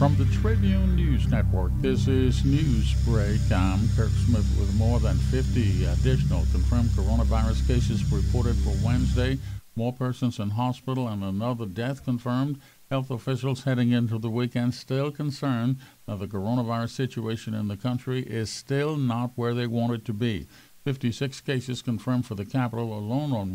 From the Tribune News Network, this is News Break. I'm Kirk Smith with more than 50 additional confirmed coronavirus cases reported for Wednesday. More persons in hospital and another death confirmed. Health officials heading into the weekend still concerned that the coronavirus situation in the country is still not where they want it to be. 56 cases confirmed for the capital alone on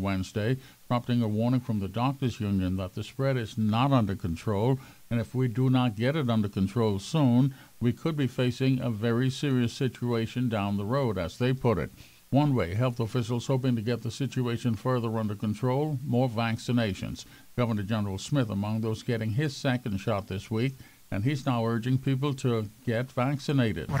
Wednesday, prompting a warning from the doctors union that the spread is not under control, and if we do not get it under control soon, we could be facing a very serious situation down the road, as they put it. One way, health officials hoping to get the situation further under control, more vaccinations. Governor General Smith among those getting his second shot this week, and he's now urging people to get vaccinated. What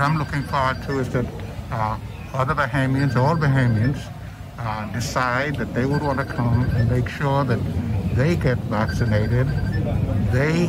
I'm looking forward to is that uh, other Bahamians, all Bahamians, uh, decide that they would want to come and make sure that they get vaccinated. They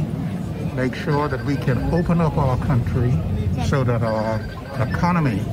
make sure that we can open up our country so that our economy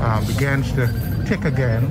uh, begins to tick again,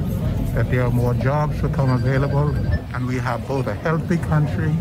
that there are more jobs become available, and we have both a healthy country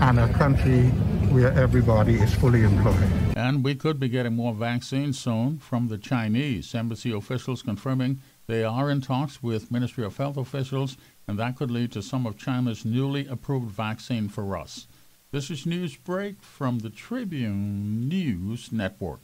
and a country where everybody is fully employed. And we could be getting more vaccines soon from the Chinese. Embassy officials confirming they are in talks with Ministry of Health officials, and that could lead to some of China's newly approved vaccine for us. This is News Break from the Tribune News Network.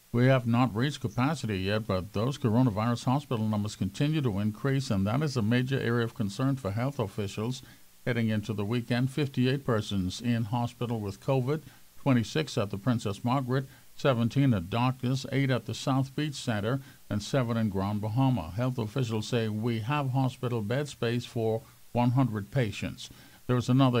We have not reached capacity yet, but those coronavirus hospital numbers continue to increase, and that is a major area of concern for health officials Heading into the weekend, 58 persons in hospital with COVID, 26 at the Princess Margaret, 17 at Doctors, 8 at the South Beach Center, and 7 in Grand Bahama. Health officials say we have hospital bed space for 100 patients. There is another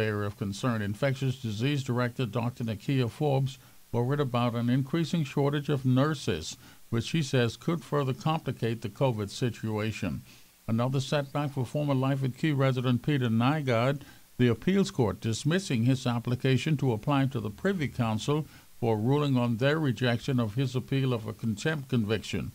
area of concern. Infectious Disease Director Dr. Nikkiah Forbes worried about an increasing shortage of nurses, which she says could further complicate the COVID situation. Another setback for former Lyford Cay resident Peter Nygard, the appeals court dismissing his application to apply to the Privy Council for ruling on their rejection of his appeal of a contempt conviction.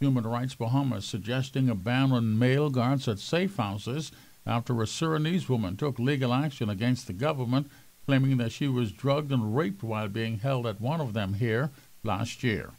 Human Rights Bahamas suggesting a ban on male guards at safe houses after a Surinese woman took legal action against the government, claiming that she was drugged and raped while being held at one of them here last year.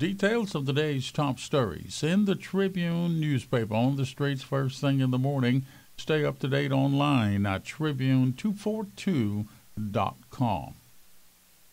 Details of the day's top stories in the Tribune newspaper on the streets first thing in the morning. Stay up to date online at tribune242.com.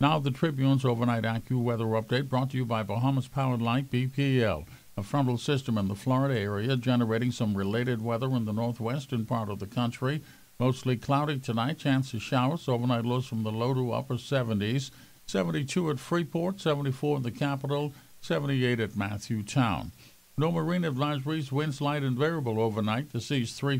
Now, the Tribune's overnight AccuWeather update brought to you by Bahamas Power and Light BPL, a frontal system in the Florida area generating some related weather in the northwestern part of the country. Mostly cloudy tonight, chance of showers, overnight lows from the low to upper 70s. 72 at Freeport, 74 in the capital, 78 at Matthew Town. No marine advisories, winds light and variable overnight. The sea's three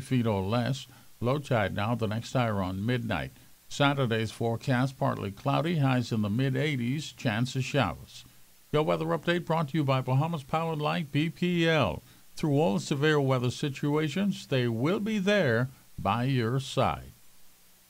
feet or less. Low tide now, the next hour on midnight. Saturday's forecast partly cloudy, highs in the mid 80s, chance of showers. Your weather update brought to you by Bahamas Power and Light BPL. Through all severe weather situations, they will be there by your side.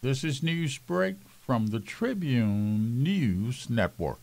This is News Break from the Tribune News Network.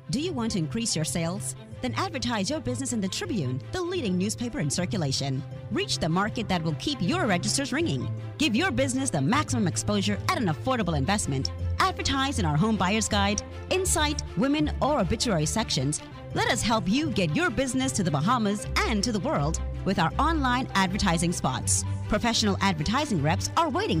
Do you want to increase your sales? Then advertise your business in the Tribune, the leading newspaper in circulation. Reach the market that will keep your registers ringing. Give your business the maximum exposure at an affordable investment. Advertise in our home buyer's guide, insight, women, or obituary sections. Let us help you get your business to the Bahamas and to the world with our online advertising spots. Professional advertising reps are waiting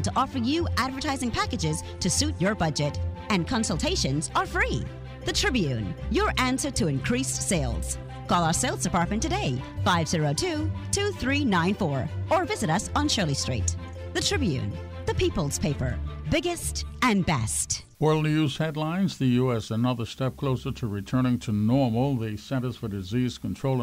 to offer you advertising packages to suit your budget, and consultations are free. The Tribune, your answer to increased sales. Call our sales department today, 502 2394, or visit us on Shirley Street. The Tribune, the people's paper, biggest and best. World News headlines The U.S. another step closer to returning to normal. The Centers for Disease Control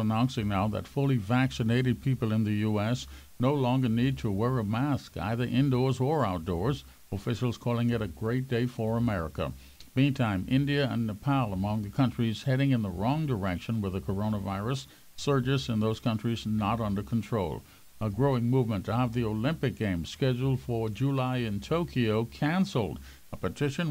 announcing now that fully vaccinated people in the U.S. no longer need to wear a mask, either indoors or outdoors. Officials calling it a great day for America. Meantime, India and Nepal among the countries heading in the wrong direction with the coronavirus, surges in those countries not under control. A growing movement to have the Olympic Games scheduled for July in Tokyo canceled. A petition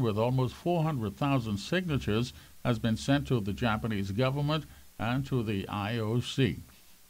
with almost 400,000 signatures has been sent to the Japanese government and to the IOC.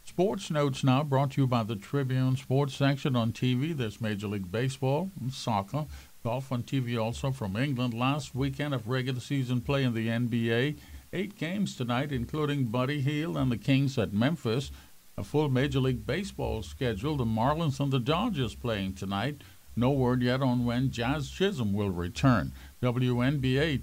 Sports notes now brought to you by the Tribune Sports section on TV. There's Major League Baseball, soccer, Golf on TV also from England. Last weekend of regular season play in the NBA. Eight games tonight, including Buddy Hield and the Kings at Memphis. A full Major League Baseball schedule. The Marlins and the Dodgers playing tonight. No word yet on when Jazz Chisholm will return. WNBA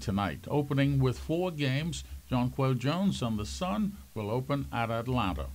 tonight, opening with four games. Jonquel Jones and the Sun will open at Atlanta.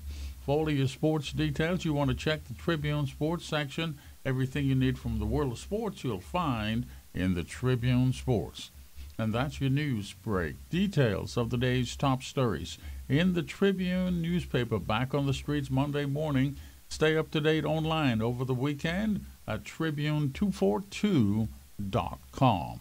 For all of your sports details, you want to check the Tribune Sports section. Everything you need from the world of sports you'll find in the Tribune Sports. And that's your news break. Details of the day's top stories in the Tribune newspaper back on the streets Monday morning. Stay up to date online over the weekend at tribune242.com.